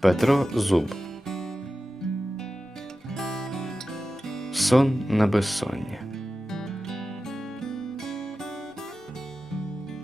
Петро Зуб Сон на безсоння.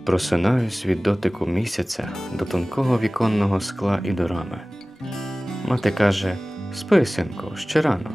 Просинаюсь від дотику місяця до тонкого віконного скла і до рами. Мати каже: Спи, синку, ще рано.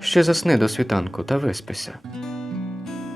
Ще засни до світанку та виспися.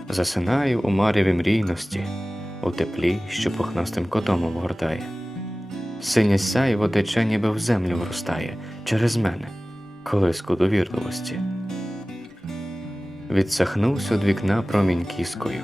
Засинаю у мареві мрійності, у теплі, що пухнастим котом обгортає. Синє сяйво тече, ніби в землю вростає через мене, колиску довірливості. Відсахнувся від вікна промінь кіскою.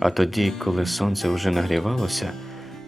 А тоді, коли сонце вже нагрівалося,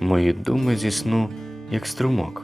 мої думи зі сну, як струмок,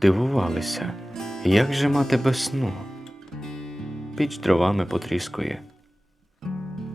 дивувалися, як же мати без сну. Піч дровами потріскує.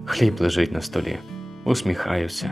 Хліб лежить на столі, усміхаюся.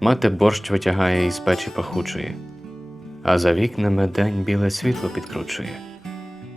Мати борщ витягає із печі пахучої, а за вікнами день біле світло підкручує.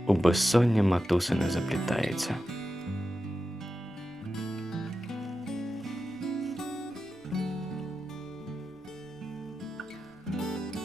У безсоння матуси не заплітається.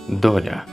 Доля.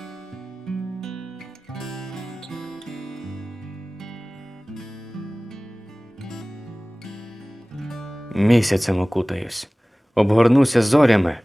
Місяцем окутаюсь, обгорнуся зорями,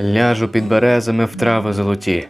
ляжу під березами в трави золоті.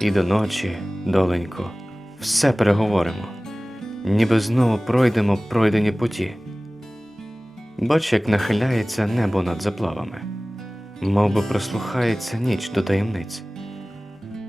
І до ночі, доленько, все переговоримо, ніби знову пройдемо пройдені путі. Бач, як нахиляється небо над заплавами, мов би прислухається ніч до таємниць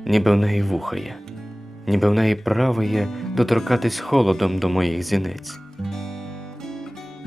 ніби в неї вуха є, ніби в неї право є доторкатись холодом до моїх зіниць.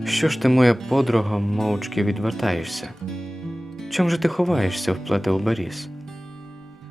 Що ж ти, моя подруга, мовчки відвертаєшся? Чом же ти ховаєшся в плете оберіс?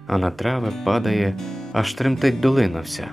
А на трави падає, аж тремтить долина вся,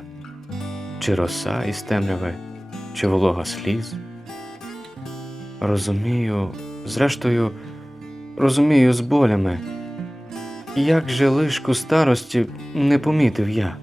чи роса із темряви, чи волога сліз. Розумію, зрештою, розумію з болями. Як же лишку старості не помітив я?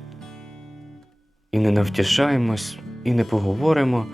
І не навтішаємось, і не поговоримо,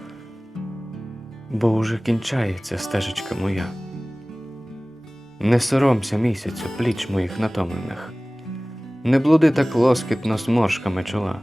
бо уже кінчається стежечка моя. Не соромся місяцю пліч моїх натомлених, не блуди так лоскітно зморшками чола,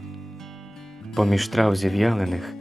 поміж трав зів'ялених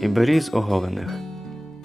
і беріз оголених,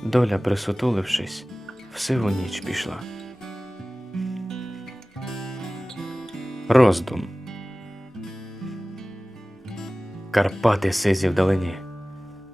доля, присутулившись, в сиву ніч пішла. Роздум. Карпати сизі вдалині,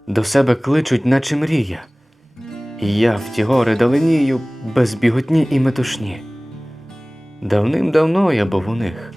до себе кличуть, наче мрія, і я в ті гори даленію без біготні і метушні. Давним-давно я був у них,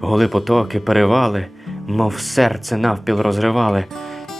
голи потоки, перевали, мов серце навпіл розривали,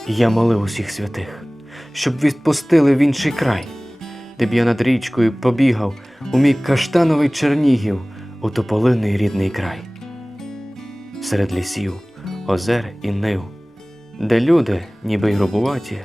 і я молив усіх святих, щоб відпустили в інший край, де б я над річкою побігав у мій каштановий Чернігів, у тополиний рідний край серед лісів, озер і нив, де люди, ніби й грубуваті,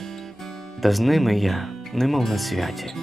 та з ними я, немов на святі,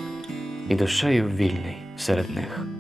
і душею вільний серед них.